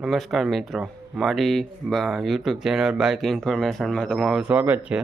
નમસ્કાર મિત્રો. મારી યુટ્યુબ ચેનલ બાઇક ઇન્ફોર્મેશનમાં તમારું સ્વાગત છે.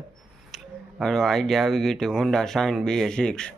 હાલો આઈડિયા આવી ગઈ હતી હોન્ડા શાઇન બી સિક્સ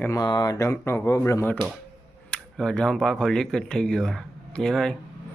એમાં ડમ્પનો પ્રોબ્લેમ હતો. તો ડમ્પ આખો લીકેજ થઈ ગયો. ભાઈ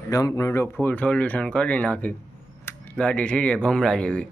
ડમ્પનું જો ફૂલ સોલ્યુશન કરી નાખી. ગાડી જાય ભમરા જેવી.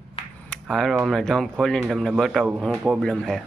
હાલો અમે ડમ્પ ખોલીને તમને બતાવું શું પ્રોબ્લેમ છે.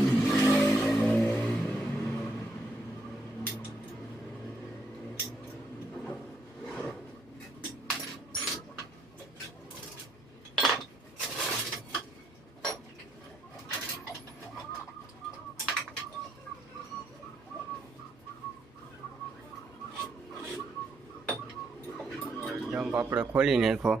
જમ્પ આપણે ખોલી નાખ્યો.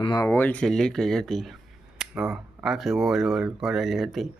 એમાં ઓઇલ છે લીકેજ હતી આખી ઓઇલ ઓઇલ ભરેલી હતી.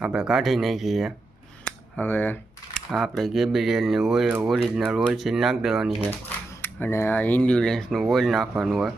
આપણે કાઢી નાખીએ. હવે આપણે ગેબિરિયલની ઓઇલ ઓરિજિનલ ઓઇલ છે નાખી દેવાની છે. અને આ ઇન્ડ્યુલન્સનું ઓઇલ નાખવાનું હોય.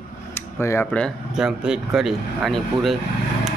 પછી આપણે જમ્પ ફિટ કરી. આની પૂરે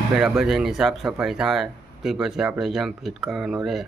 પહેલાં બધાની સાફ સફાઈ થાય. તે પછી આપણે જમ્પ ફિટ કરવાનો રહે.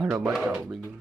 હાલો, બતાવો બીજું.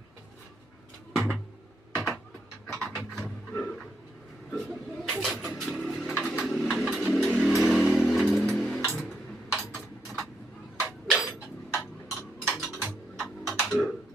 through.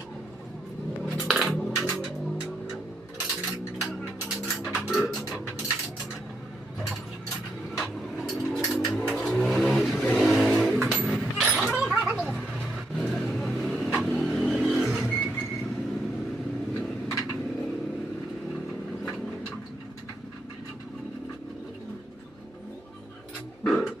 Yeah.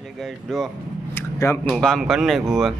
જો જમ્પનું કામ કરી નાખ્યું હોય,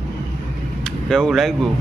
કેવું લાગ્યું?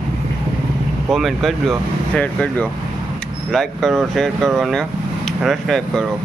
કોમેન્ટ કરજો શેર કરજો. લાઈક કરો શેર કરો અને સબસ્ક્રાઈબ કરો.